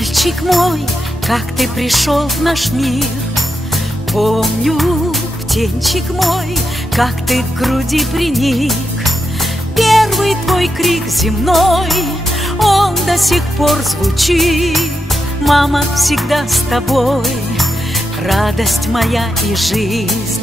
Мальчик мой, как ты пришел в наш мир? Помню, птенчик мой, как ты к груди приник. Первый твой крик земной, он до сих пор звучит. Мама всегда с тобой, радость моя и жизнь.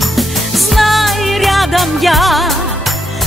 Знай, рядом я,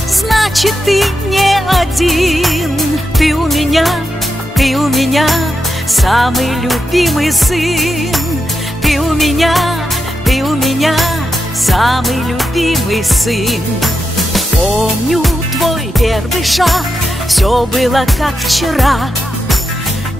значит ты не один. Ты у меня, самый любимый сын. Ты у меня, ты у меня самый любимый сын. Помню твой первый шаг, все было как вчера.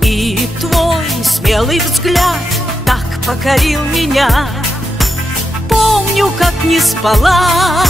И твой смелый взгляд так покорил меня. Помню, как не спала,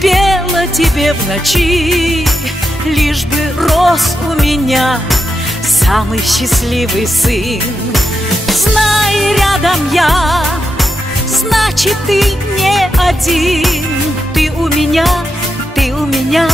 пела тебе в ночи Лишь бы рос у меня самый счастливый сын. Знай, рядом я, значит ты не один. Ты у меня, ты у меня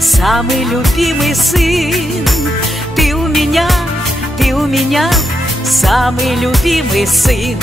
самый любимый сын. Ты у меня, ты у меня самый любимый сын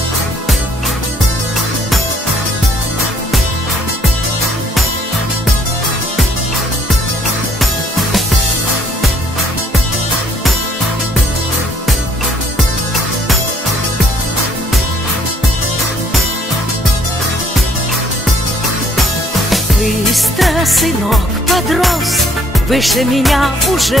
Быстро сынок подрос, выше меня уже.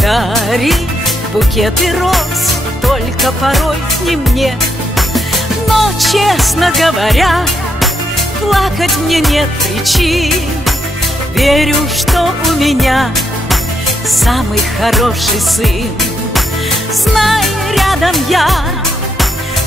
Дарит букеты роз, только порой не мне. Но, честно говоря, плакать мне нет причин. Верю, что у меня самый хороший сын. Знай, рядом я,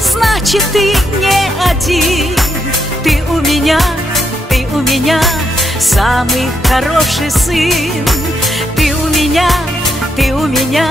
значит ты не один. Ты у меня у меня самый хороший сын. Ты у меня, ты у меня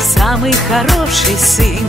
самый хороший сын.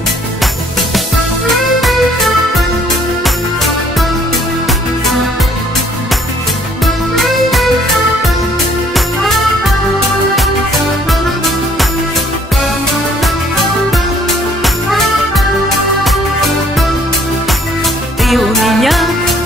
Ты у меня,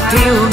ты у меня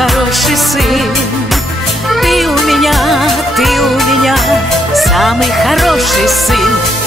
хороший сын. Ты у меня, ты у меня самый хороший сын